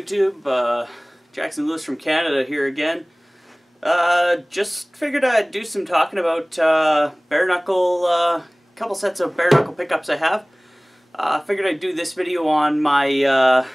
YouTube. Uh, Jackson Lewis from Canada here again. Uh, just figured I'd do some talking about uh, bare knuckle, uh, couple sets of bare knuckle pickups I have. Uh, figured I'd do this video on my, uh,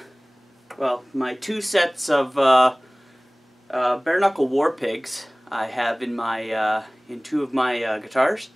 well, my two sets of bare knuckle war pigs I have in my, in two of my guitars.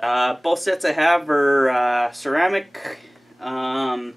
Both sets I have are ceramic. Um,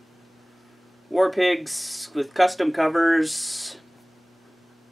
War Pigs with custom covers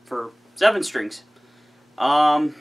for seven strings. Um,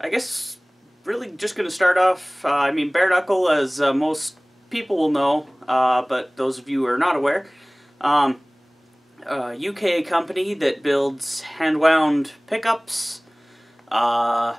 I guess really just going to start off, uh, I mean, Bare Knuckle, as uh, most people will know, uh, but those of you who are not aware, um, UK company that builds hand-wound pickups, uh,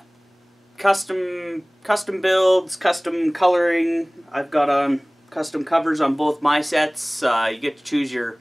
custom custom builds, custom coloring. I've got on custom covers on both my sets. Uh, you get to choose your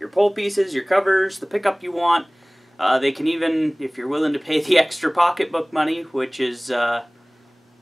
your pole pieces, your covers, the pickup you want. Uh, they can even, if you're willing to pay the extra pocketbook money, which is uh,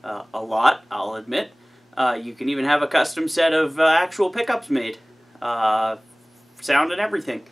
uh a lot, I'll admit, uh, you can even have a custom set of uh, actual pickups made, sound and everything.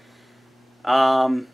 Um,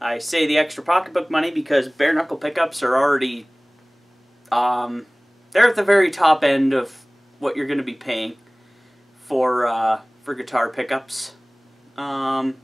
I say the extra pocketbook money because bare knuckle pickups are already, um, they're at the very top end of what you're going to be paying for uh, for guitar pickups. Um,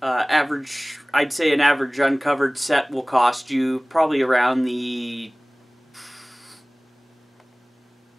uh, average, I'd say an average uncovered set will cost you probably around the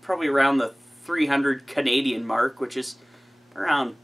probably around the 300 Canadian mark, which is around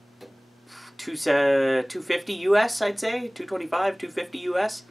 two, uh, 250 US, I'd say, 225, 250 US.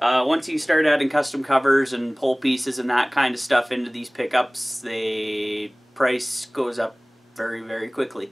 Uh, once you start adding custom covers and pole pieces and that kind of stuff into these pickups, the price goes up very, very quickly.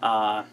Uh,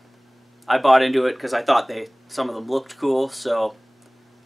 I bought into it because I thought they some of them looked cool, so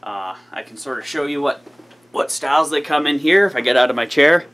uh, I can sort of show you what what styles they come in here if I get out of my chair.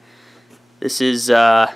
This is uh,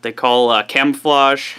they call uh, camouflage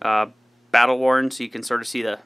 uh, battle worn, so you can sort of see the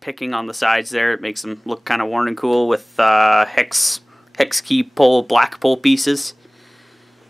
picking on the sides there. It makes them look kind of worn and cool with uh, hex hex key pole black pole pieces.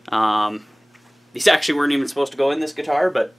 Um, these actually weren't even supposed to go in this guitar, but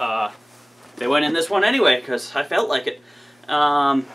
uh, they went in this one anyway because I felt like it. Because um,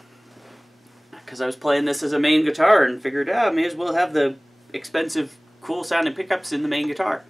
I was playing this as a main guitar and figured, ah, may as well have the expensive, cool sounding pickups in the main guitar.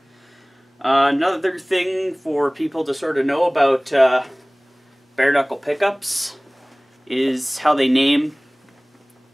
Uh, another thing for people to sort of know about uh, bare knuckle pickups is how they name,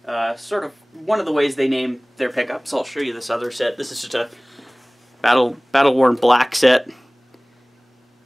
uh, sort of one of the ways they name their pickups. I'll show you this other set. This is just a battle battle worn black set.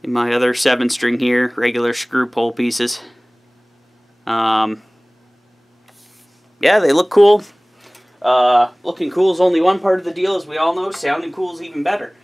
In my other seven string here, regular screw pole pieces. Um, yeah, they look cool. Uh, looking cool is only one part of the deal, as we all know. Sounding cool is even better.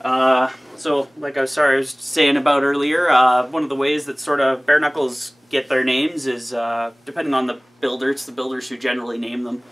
Uh, so, like I was sorry, I was saying about earlier, uh, one of the ways that sort of bare knuckles get their names is uh, depending on the builder. It's the builders who generally name them,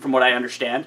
from what I understand.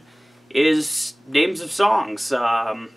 Is names of songs. Um,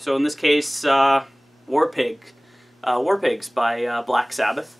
so in this case, uh, War Pig, uh, War Pigs by uh, Black Sabbath.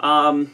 Um,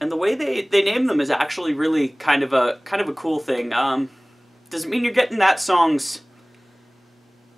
and the way they, they name them is actually really kind of a kind of a cool thing. Um, does it mean you're getting that song's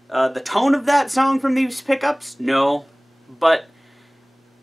uh, the tone of that song from these pickups? No, but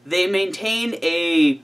they maintain a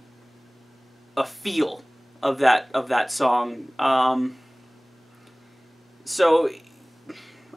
a feel of that of that song. Um, so,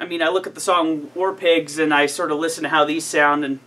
I mean, I look at the song War Pigs and I sort of listen to how these sound, and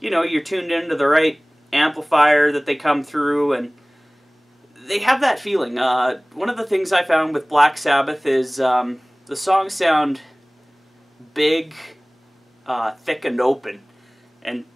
you know, you're tuned into the right amplifier that they come through, and they have that feeling. Uh, one of the things I found with Black Sabbath is um, the songs sound big, uh, thick, and open, and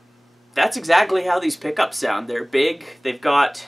that's exactly how these pickups sound. They're big. They've got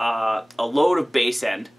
uh, a load of bass end.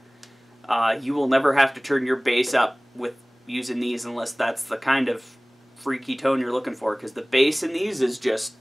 Uh, you will never have to turn your bass up with using these unless that's the kind of freaky tone you're looking for because the bass in these is just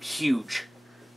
huge.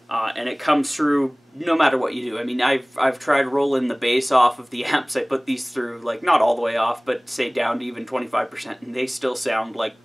Uh, and it comes through no matter what you do. I mean, I've I've tried rolling the bass off of the amps I put these through, like not all the way off, but say down to even 25%, and they still sound like,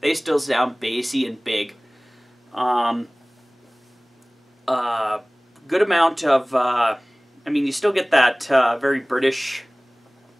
they still sound bassy and big. Um, uh, good amount of, uh, I mean, you still get that uh, very British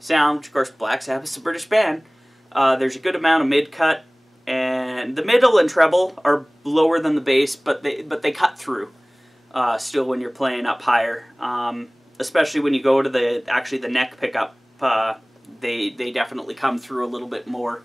sound. Of course, Black Sabbath's a British band. Uh, there's a good amount of mid-cut and the middle and treble are lower than the bass, but they but they cut through. Uh, still, when you're playing up higher, um, especially when you go to the actually the neck pickup, uh, they they definitely come through a little bit more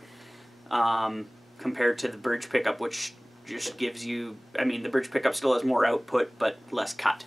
um, compared to the bridge pickup, which just gives you. I mean, the bridge pickup still has more output, but less cut.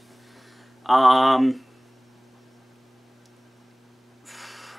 Um,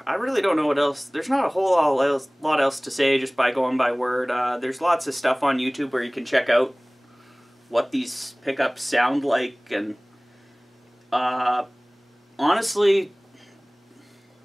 I really don't know what else. There's not a whole lot else to say just by going by word. Uh, there's lots of stuff on YouTube where you can check out what these pickups sound like, and uh, honestly,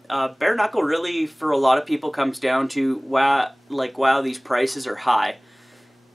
uh, bare knuckle really for a lot of people comes down to wow, like wow, these prices are high,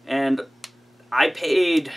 and I paid.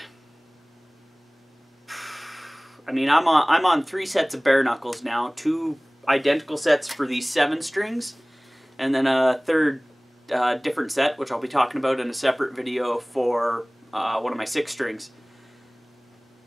I mean, I'm on I'm on three sets of bare knuckles now, two identical sets for these seven strings, and then a third uh, different set, which I'll be talking about in a separate video for uh, one of my six strings.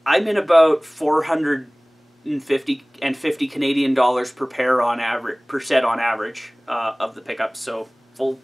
I'm in about 450 and 50 Canadian dollars per pair on average, per set on average uh, of the pickups. So full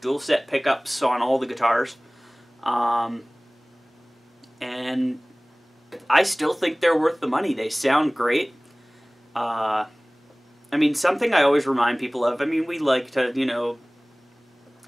dual set pickups on all the guitars. Um, and I still think they're worth the money. They sound great. Uh, I mean, something I always remind people of, I mean, we like to, you know,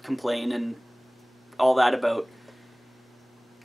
complain and all that about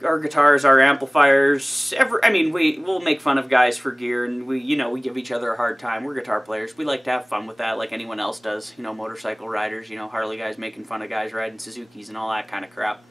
our guitars, our amplifiers, ever I mean, we we'll make fun of guys for gear and we, you know, we give each other a hard time. We're guitar players. We like to have fun with that like anyone else does, you know, motorcycle riders, you know, Harley guys making fun of guys riding Suzuki's and all that kind of crap.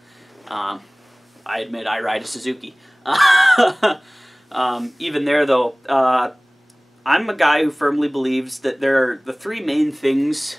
Um, I admit I ride a Suzuki. um, even there though, uh, I'm a guy who firmly believes that there are the three main things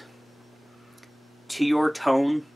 to your tone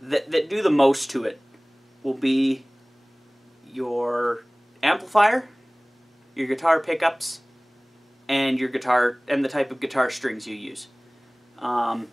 that, that do the most to it will be your amplifier, your guitar pickups, and your guitar and the type of guitar strings you use. Um,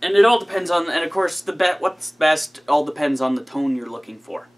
and it all depends on, and of course, the bet what's best all depends on the tone you're looking for.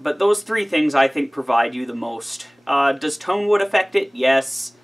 But those three things I think provide you the most. Uh, does tone wood affect it? Yes,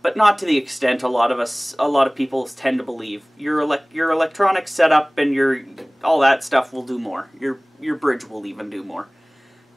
but not to the extent a lot of us, a lot of people tend to believe. Your ele your electronic setup and your all that stuff will do more. Your your bridge will even do more.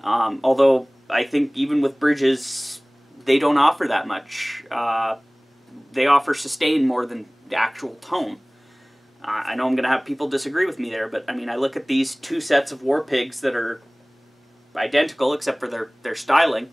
Um, although I think even with bridges, they don't offer that much. Uh, they offer sustain more than the actual tone. Uh, I know I'm going to have people disagree with me there, but I mean, I look at these two sets of War Pigs that are identical except for their, their styling.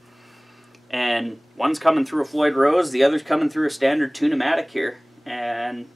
And one's coming through a Floyd Rose, the other's coming through a standard Tune-o-matic here. And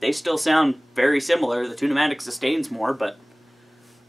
they still sound very similar. The Tune-o-matic sustains more, but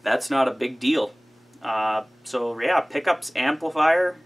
that's not a big deal. Uh, so yeah, pickups, amplifier,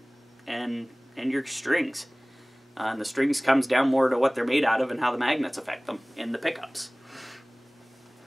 and and your strings. Uh, and the strings comes down more to what they're made out of and how the magnets affect them in the pickups.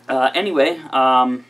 Uh, anyway, um,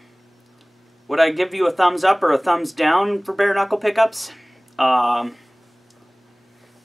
would I give you a thumbs up or a thumbs down for bare knuckle pickups? Um,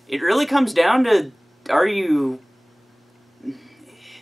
it really comes down to are you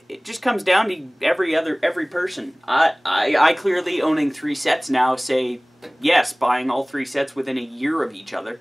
it just comes down to every other every person. I, I I clearly owning three sets now say yes, buying all three sets within a year of each other.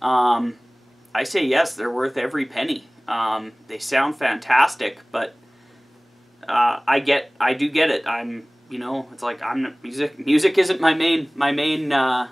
Um, I say yes, they're worth every penny. Um, they sound fantastic, but uh, I get I do get it. I'm you know, it's like I'm music. Music isn't my main my main uh,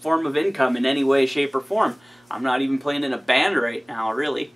form of income in any way, shape, or form. I'm not even playing in a band right now, really.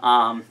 Um,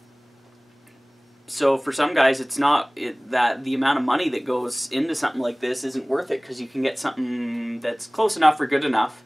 so for some guys, it's not it, that the amount of money that goes into something like this isn't worth it because you can get something that's close enough or good enough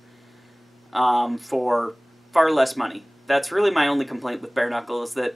um, for far less money. That's really my only complaint with bare knuckle is that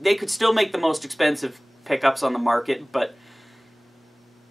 they could still make the most expensive pickups on the market, but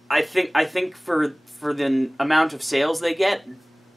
I think I think for for the amount of sales they get,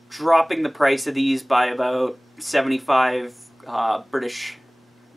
dropping the price of these by about seventy five uh, British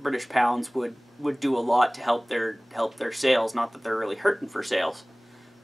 British pounds would would do a lot to help their help their sales. Not that they're really hurting for sales,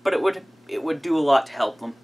but it would it would do a lot to help them.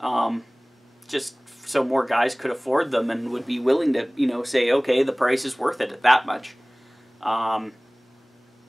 Um, just so more guys could afford them and would be willing to you know say okay the price is worth it at that much. Um,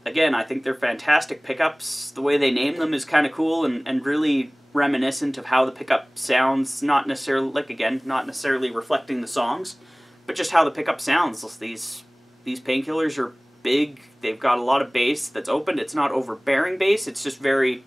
again, I think they're fantastic pickups. The way they name them is kind of cool and, and really reminiscent of how the pickup sounds. Not necessarily, like again, not necessarily reflecting the songs, but just how the pickup sounds. These these painkillers are big. They've got a lot of bass that's opened. It's not overbearing bass. It's just very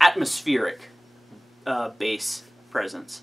atmospheric uh, bass presence.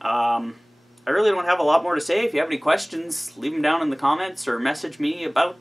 Um, I really don't have a lot more to say. If you have any questions, leave them down in the comments or message me about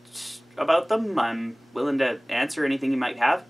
about them. I'm willing to answer anything you might have.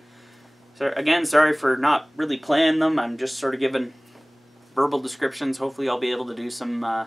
So again, sorry for not really playing them. I'm just sort of giving verbal descriptions. Hopefully, I'll be able to do some uh,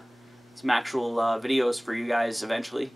some actual uh, videos for you guys eventually.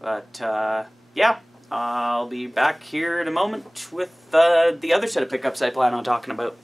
But uh, yeah, I'll be back here in a moment with uh, the other set of pickups I plan on talking about.